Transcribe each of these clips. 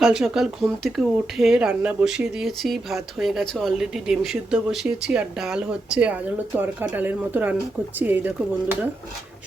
সকাল সকাল ঘুম থেকে উঠে রান্না বসিয়ে দিয়েছি। ভাত হয়ে গেছে অলরেডি ডিম সিদ্ধ বসিয়েছি আর ডাল হচ্ছে আর হলো তরকা ডালের মতো রান্না করছি। এই দেখো বন্ধুরা,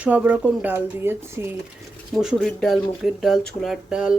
সব রকম ডাল দিয়েছি। মুসুরির ডাল, মুগের ডাল, ছোলার ডাল,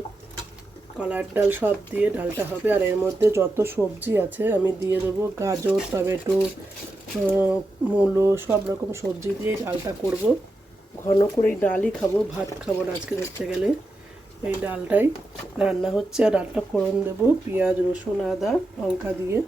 কলার ডাল সব দিয়ে ডালটা হবে। আর এর মধ্যে যত সবজি আছে আমি দিয়ে দেবো, গাজর, টমেটো মূলো, সব রকম সবজি দিয়ে ডালটা করব। ঘন করে ডালই খাব, ভাত খাব না আজকে ধরতে গেলে। এই ডালটাই। রান্না হচ্ছে, আর ডালটা ফোড়ন দেবো, পেঁয়াজ, রসুন, আদা, লঙ্কা দিয়ে।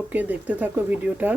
ওকে, দেখতে থাকো ভিডিওটা।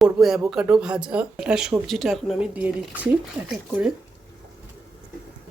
করব অ্যাভোকাডো ভাজা। এটা সবজিটা এখন আমি দিয়ে দিচ্ছি, এক এক করে।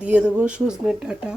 দিয়ে দেবো সজনের ডাঁটা।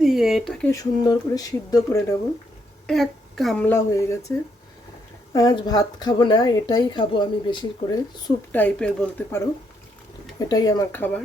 দিয়ে এটাকে সুন্দর করে সিদ্ধ করে নেব। এক কামলা হয়ে গেছে। আজ ভাত খাব না, এটাই খাব আমি বেশি করে, স্যুপ টাইপের বলতে পারো। এটাই আমার খাবার।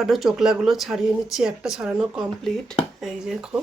আরও চোকলাগুলো ছাড়িয়ে নিচ্ছি, একটা ছাড়ানো কমপ্লিট এই যে দেখো,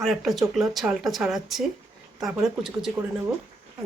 আর একটা চোকলার ছালটা ছাড়াচ্ছি। তারপরে কুচি কুচি করে নেব।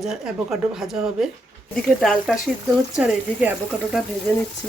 যা অ্যাভোকাডো ভাজা হবে। এদিকে ডালটা সিদ্ধ হচ্ছে আর এইদিকে অ্যাভোকাডোটা ভেজে নিচ্ছি।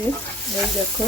এই দেখো,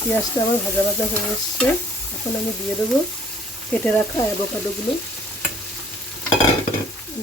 পেঁয়াজটা আমার ভাজা ভাজা হয়ে এসছে। এখন আমি দিয়ে দেবো কেটে রাখা অ্যাভোকাডোগুলো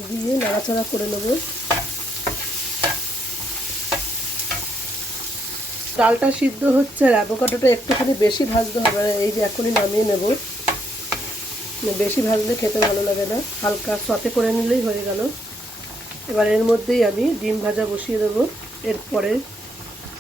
দিয়ে নাড়াচাড়া করে নেব। ডালটা সিদ্ধ হচ্ছে আর অ্যাভোকাডোটা একটুখানি বেশি ভাজতে হবে এই যে এখনই নামিয়ে নেব। বেশি ভাজলে খেতে ভালো লাগে না, হালকা সতে করে নিলেই হয়ে গেল। এবার এর মধ্যেই আমি ডিম ভাজা বসিয়ে দেবো। এরপরে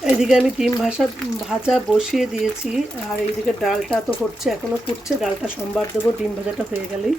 এইদিকে আমি ডিম ভাজা ভাজা বসিয়ে দিয়েছি, আর এইদিকে ডালটা তো হচ্ছে এখনও ফুটছে, ডালটা সোমবার দেবো, ডিম ভাজাটা হয়ে গেলেই।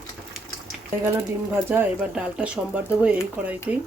হয়ে গেল ডিম ভাজা, এবার ডালটা সোমবার দেবো এই কড়াইতেই।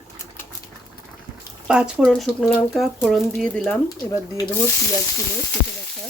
পাঁচ ফোড়ন শুকনো লঙ্কা ফোড়ন দিয়ে দিলাম। এবার দিয়ে দেবো পেঁয়াজগুলো কেটে রাখা।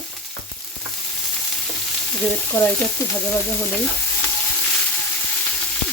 রেড কড়াইটা একটু ভাজা ভাজা হলেই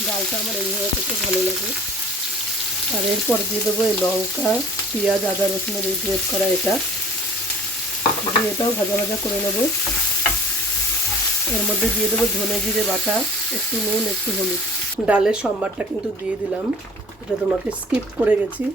ডালটা আমার এইভাবে খেতে ভালো লাগে। আর এরপর দিয়ে দেবো এই লঙ্কা, পেঁয়াজ, আদা রসুনের এই গ্রেট করা এটা দিয়ে এটাও ভাজা ভাজা করে নেব। এর মধ্যে দিয়ে দেবো ধনে জিরে বাটা, একটু নুন, একটু হলুদ। ডালের সম্বারটা কিন্তু দিয়ে দিলাম। এটা তোমাকে স্কিপ করে গেছি।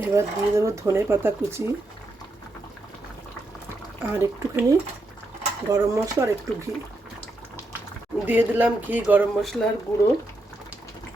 এবার দিয়ে দেবো ধনে পাতা কুচি। আর একটুখানি গরম মশলা আর একটু ঘি। দিয়ে দিলাম ঘি, গরম মশলার গুঁড়ো।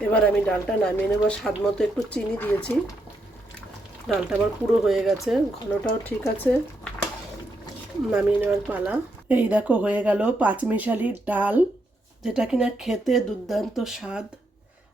এবার আমি ডালটা নামিয়ে নেব। স্বাদ মতো একটু চিনি দিয়েছি। ডালটা আমার পুরো হয়ে গেছে, ঘনটাও ঠিক আছে। নামিয়ে নেওয়ার পালা। এই দেখো হয়ে গেল পাঁচমিশালি ডাল, যেটা কিনা খেতে দুর্দান্ত স্বাদ।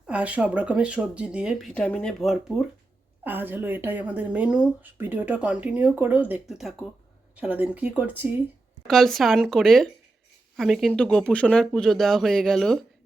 আর সব রকমের সবজি দিয়ে ভিটামিনে ভরপুর। আজ হলো এটাই আমাদের মেনু ভিডিওটা কন্টিনিউ করো, দেখতে থাকো। সারাদিন কি করছি? সকাল স্নান করে আমি কিন্তু গোপুসোনার পুজো দেওয়া হয়ে গেল।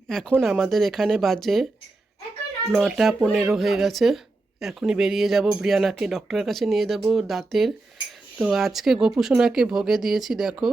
এখন আমাদের এখানে বাজে নটা পনেরো হয়ে গেছে। এখনই বেরিয়ে যাব ব্রিয়ানাকে ডক্টরের কাছে নিয়ে যাব, দাঁতের। তো আজকে গোপুসোনাকে ভোগে দিয়েছি, দেখো।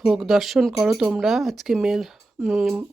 ভোগ দর্শন করো তোমরা। আজকে মেল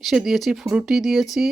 সে দিয়েছি ফ্রুটি দিয়েছি।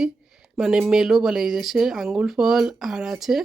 মানে মেলো বলে এই দেশে। আঙ্গুল ফল আর আছে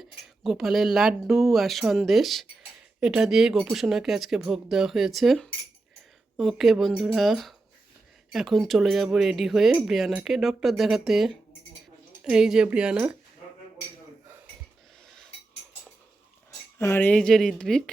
গোপালের লাড্ডু আর সন্দেশ। এটা দিয়েই গোপুসোনাকে আজকে ভোগ দেওয়া হয়েছে। ওকে বন্ধুরা, এখন চলে যাব রেডি হয়ে ব্রিয়ানাকে ডক্টর দেখাতে। এই যে ব্রিয়ানা। আর এই যে ঋদ্বিক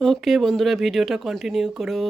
ওকে বন্ধুরা, ভিডিওটা কন্টিনিউ করো।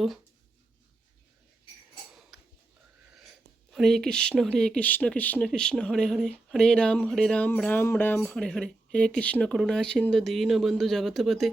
হরে কৃষ্ণ হরে কৃষ্ণ কৃষ্ণ কৃষ্ণ, হরে হরে। হরে রাম হরে রাম রাম রাম, হরে হরে। হে কৃষ্ণ করুণা, সিন্ধু, দীন, বন্ধু জগতপতে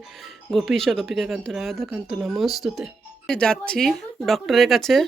গোপীশ, গোপিকাকান্ত, রাধাকান্ত, নমস্তুতে। যাচ্ছি ডক্টরের কাছে।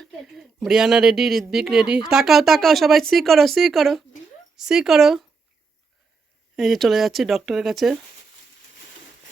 Brianna ready Ridvik ready. তাকাও তাকাও সবাই, সি করো সি করো সি করো। এই যে চলে যাচ্ছি ডক্টরের কাছে।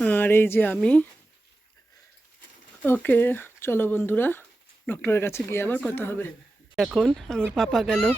আর এই যে আমি। ওকে, চলো বন্ধুরা, ডক্টরের কাছে গিয়ে আবার কথা হবে। এখন। আমার পাপা গেল।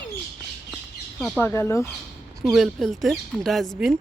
পাপা গেল টুয়েল ফেলতে, ডাস্টবিন।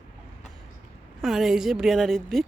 আর এই যে ব্রিয়ানা ঋদ্বিক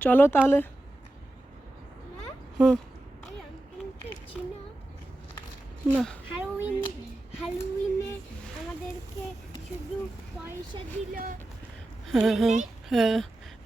চলো তাহলে। হুম। না। হ্যাঁ হ্যাঁ হ্যাঁ।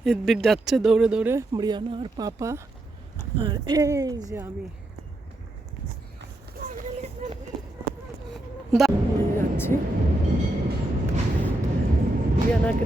ঋদ্বিক যাচ্ছে দৌড়ে দৌড়ে। ব্রিয়ানা আর পাপা। আর এই যে আমি দা- এই যাচ্ছি।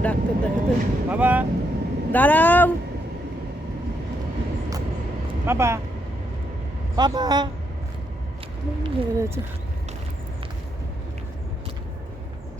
ডাক্তার দেখাতে। বাবা। দাঁড়াও। বাবা। বাবা।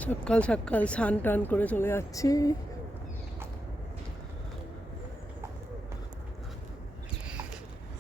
সকাল সকাল স্নান টান করে চলে যাচ্ছি।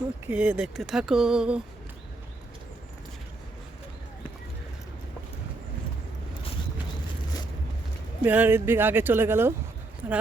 ওকে দেখতে থাকো। বিহারের দিক আগে চলে গেল। তারা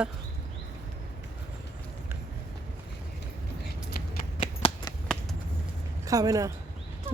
খাবে না।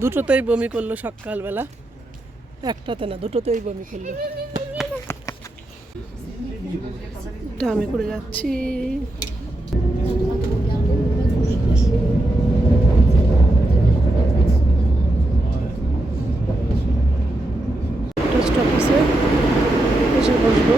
দুটোতেই বমি করল সকালবেলা। একটাতে না, দুটোতেই বমি করল। আমি করে যাচ্ছি। পোস্ট অফিসে এসে বসবো।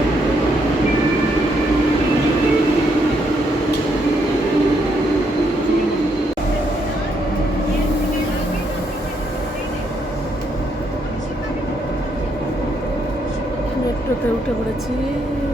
মেট্রোতে উঠে পড়েছি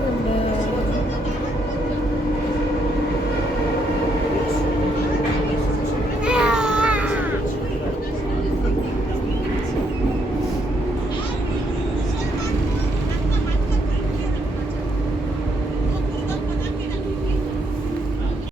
আমরা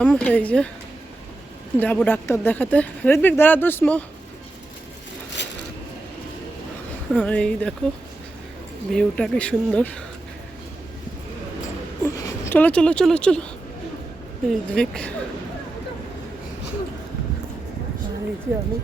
আম, এই যে, যাব ডাক্তার দেখাতে। ঋত্বিক, দাঁড়া দুষ্ম এই দেখো, ভিউটা কি সুন্দর। চলো চলো চলো চলো। যে আমি।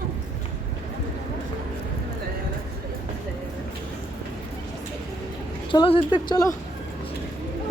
চলো, ঋত্বিক চলো।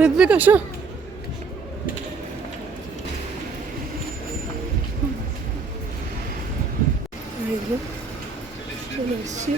ঋত্বিক, আসো। যে চলে এসছি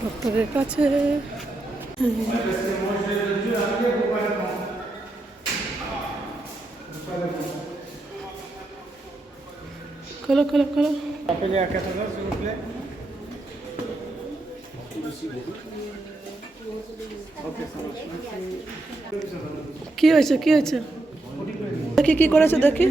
ডক্টরের কাছে খোলো খোলো খোলো Appelez à 14h s'il vous plaît. Ok, ça marche. কি হয়েছে কি হয়েছে দেখি কি করেছে দেখি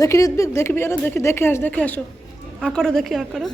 দেখি ঋত্বিক দেখি বিয়ানা দেখি দেখে আস দেখে আসো। আঁকারো দেখি আঁকারো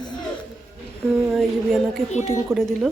এই যে বিয়ানাকে পুটিং করে দিল।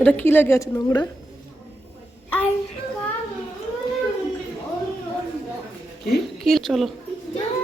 এটা কি লেগে আছে নোংরা? কি? চলো।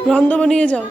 রন্ধব নিয়ে যাও।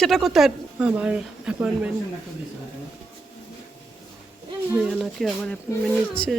সেটা কোথায় আমার অ্যাপয়েন্টমেন্ট বিয়ানাকে আমার অ্যাপয়েন্টমেন্ট নিচ্ছে।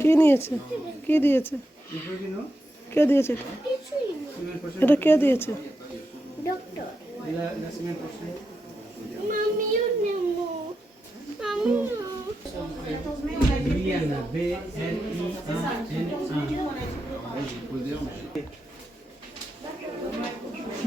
কি নিয়েছে কি দিয়েছে কে দিয়েছে এটা? কে দিয়েছে.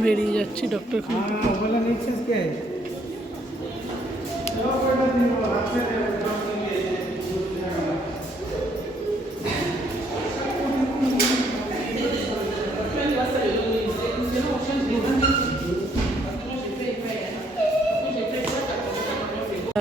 বেরিয়ে যাচ্ছি ডক্টর খান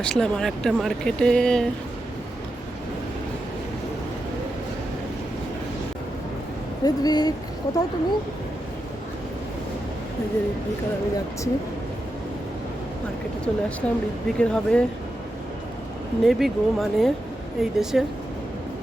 আসলাম আর একটা মার্কেটে। ঋদ্বিক কোথায় তুমি? ঋদ্বিক আর আমি যাচ্ছি। মার্কেটে চলে আসলাম ঋদ্বিকের হবে নেবিগো মানে এই দেশের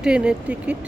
ট্রেনের টিকিট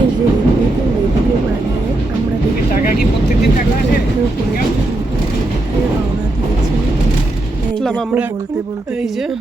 এই যে ঋদ্বিকের নেবি গো মানে আমরা টাকা কি প্রত্যেকদিন টাকা আসে আসলাম আমরা বলতে বলতে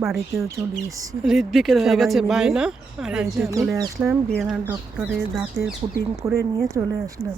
বাড়িতেও চলে এসেছি। হৃদবিকের হয়ে গেছে বায়না। আর চলে আসলাম ডিএনআর ডক্টরে দাঁতের পুটিং করে নিয়ে চলে আসলাম।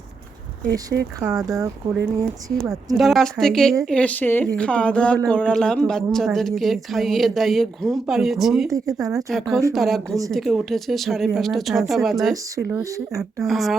এসে খাওয়া দাওয়া করে নিয়েছি বাচ্চাদের আজ থেকে এসে খাওয়া দাওয়া করালাম বাচ্চাদেরকে খাইয়ে দাইয়ে ঘুম পাড়িয়েছি। ঘুম থেকে তারা এখন তারা ঘুম থেকে উঠেছে সাড়ে পাঁচটা ছটা বাজে। ছিল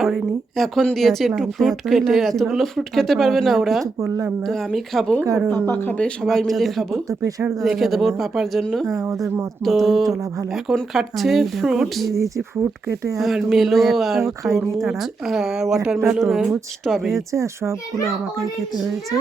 করেনি। এখন দিয়েছে একটু ফ্রুট কেটে এতগুলো ফ্রুট খেতে পারবে না ওরা। বললাম না তো আমি খাব পাপা খাবে সবাই মিলে খাব। তো প্রেশার রেখে দেবো পাপার জন্য। হ্যাঁ, ওদের মত তো চলা ভালো। এখন খাচ্ছে ফ্রুট দিয়েছি ফ্রুট কেটে আর মেলো আর খায়নি তারা। আর ওয়াটারমেলন আর স্ট্রবেরি আর সবগুলো আমাকেই খেতে হয়েছে।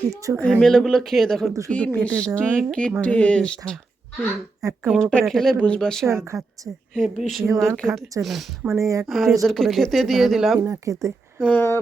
কিচ্ছু এই মেলোগুলো খেয়ে দেখো শুধু শুধু কেটে মিষ্টি কি টেস্ট এক কামড় করে খেলে বুঝবা আর খাচ্ছে। সুন্দর খাচ্ছে না। মানে এক ওদেরকে খেতে দিয়ে দিলাম। কিনা খেতে।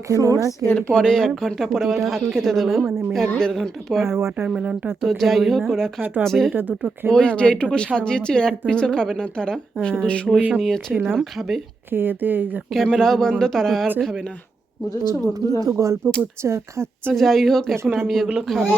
ফ্রুটস এরপরে এক ঘণ্টা পর আবার ভাত খেতে দেবো। মানে এক দেড় ঘণ্টা পর। আর ওয়াটারমেলনটা তো যাই হোক না। ওরা খাচ্ছে। দুটো খেলো ওই সব সাজিয়েছি এক পিসও খাবে না তারা। শুধু সই নিয়েছে খাবে। খেয়ে দিয়ে ক্যামেরাও বন্ধ তারা আর খাবে না। বুঝেছ বন্ধুরা? তো গল্প করছে আর খাচ্ছে। যাই হোক এখন আমি এগুলো খাব।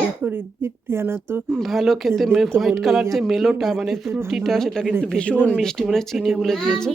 রিয়ানা তো ভালো খেতে হোয়াইট কালার যে মেলোটা মানে ফ্রুটিটা সেটা কিন্তু ভীষণ মিষ্টি মানে চিনি গুলে দিয়েছে।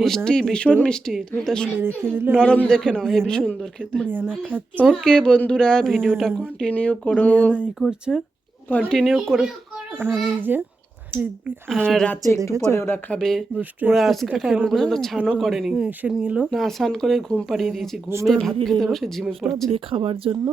মিষ্টি ভীষণ মিষ্টি তুমি তো দিল নরম দেখে নাও হেবি সুন্দর খেতে। ওকে বন্ধুরা ভিডিওটা কন্টিনিউ করো। করছে। কন্টিনিউ করো। আর এই যে রাতে একটু পরে ওরা খাবে। ওরা আজকে এখনও পর্যন্ত ছানও করেনি। এসে নিল। না স্নান করে ঘুম পাড়িয়ে দিয়েছি ঘুমে ভাত খেতে বসে ঝিমে পড়ছে। খাবার জন্য।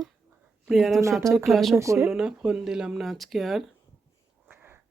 প্রিয়ারা নাচের ক্লাসও করল না ফোন দিলাম না আজকে আর।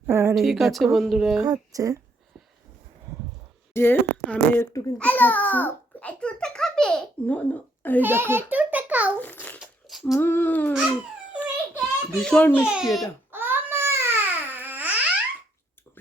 আর ঠিক আছে বন্ধুরা। খাচ্ছে। যে আমি একটু কিন্তু খাচ্ছি। খাবে। No, no, এই দেখো। এতটা খাও। ভীষণ মিষ্টি এটা।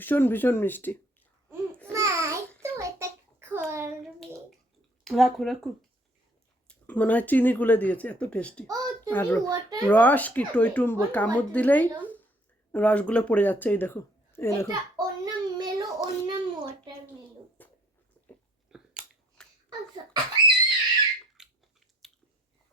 ভীষণ ভীষণ মিষ্টি। রাখো রাখো। মনে হয় চিনি গুলে দিয়েছে এত টেস্টি আর রস কি টইটুম কামড় দিলেই রসগুলো পড়ে যাচ্ছে এই দেখো এই দেখো। মেলো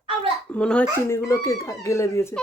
আমরা মনে হয় চিনিগুলোকে গেলে দিয়েছে।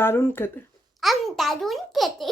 দারুণ খেতে। আমি দারুণ খেতে।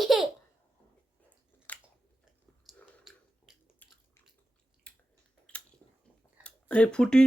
এই ফুটি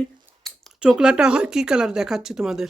চোকলাটা হয় কি কালার দেখাচ্ছি তোমাদের?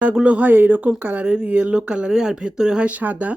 এগুলো হয় এইরকম কালারের ইয়েলো কালারের আর ভেতরে হয় সাদা।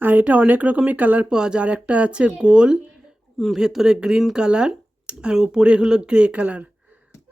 আর এটা অনেক রকমই কালার পাওয়া যায়। আর একটা আছে গোল ভেতরে গ্রিন কালার আর উপরে হলো গ্রে কালার।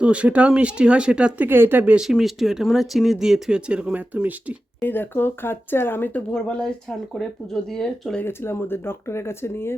তো সেটাও মিষ্টি হয় সেটার থেকে এটা বেশি মিষ্টি হয়। এটা মনে হয় চিনি দিয়ে থুয়েছে এরকম এত মিষ্টি। এই দেখো খাচ্ছে আর আমি তো ভোরবেলায় স্নান করে পুজো দিয়ে চলে গেছিলাম ওদের ডক্টরের কাছে নিয়ে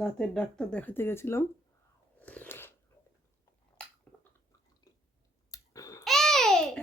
দাঁতের ডাক্তার দেখাতে গেছিলাম।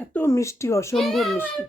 এত মিষ্টি অসম্ভব মিষ্টি।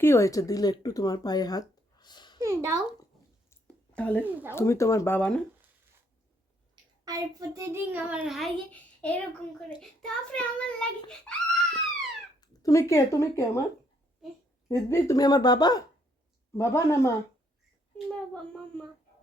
কি হয়েছে? দিলে একটু তোমার পায়ে হাত। দাও। তাহলে তুমি তোমার বাবা না? আর প্রতিদিন আমার হাইয়ে এরকম করে তারপরে আমার লাগে তুমি কে? তুমি কে আমার? রিদ্বি তুমি আমার বাবা? বাবা না মা?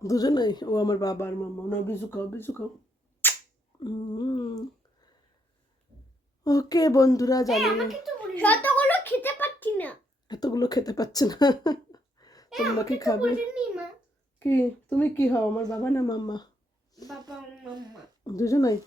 দুজনেই? ও আমার বাবা আর মামা। না বিজু খাও বিজু খাও। ওকে বন্ধুরা জানি। না। যতগুলো খেতে পাচ্ছি না। এতগুলো খেতে পাচ্ছে না। তোমরা কি খাবে? কি? তুমি কি হও? আমার বাবা না মাম্মা? বাবা মামা দুজনেই?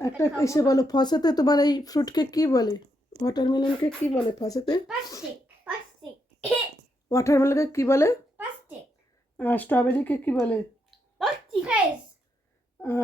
একটা এসে বলো ফসেতে তোমার এই ফ্রুটকে কি বলে? ওয়াটারমেলনকে কি বলে ফসেতে? ওয়াটারমেলনকে কি বলে? আর স্ট্রবেরিকে কি বলে?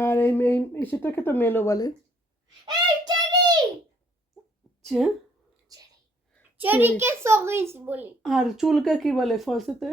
আর এই এই- সেটাকে তো মেলো বলে। চেরিকে সগিস বলি। আর চুলকে কি বলে ফসেতে?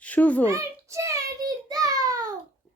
শুভ। চেরি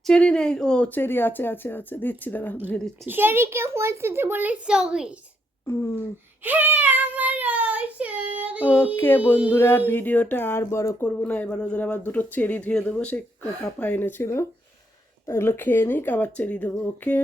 চেরি নেই ও চেরি আছে আছে আছে দিচ্ছি দাদা ধরে দিচ্ছি। চেরিকে ফলসিতে বলে সগিস হুম। হ্যাঁ ওকে বন্ধুরা ভিডিওটা আর বড় করব না এবার ওদের আবার দুটো চেরি ধুয়ে দেবো সে পাপা এনেছিল। ওগুলো খেয়ে নিক আবার চেরি দেবো ওকে?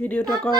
ভিডিওটা কর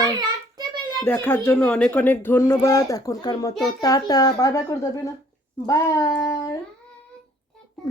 দেখার জন্য অনেক অনেক ধন্যবাদ। এখনকার মতো টাটা বাই বাই করে দেবে না। বাই।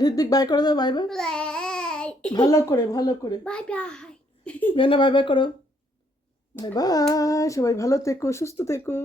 ঋদ্বিক বাই করে দাও বাই বাই ভালো করে ভালো করে। বাই বাই বেনা বাই বাই করো। বাই বাই সবাই ভালো থেকো সুস্থ থেকো।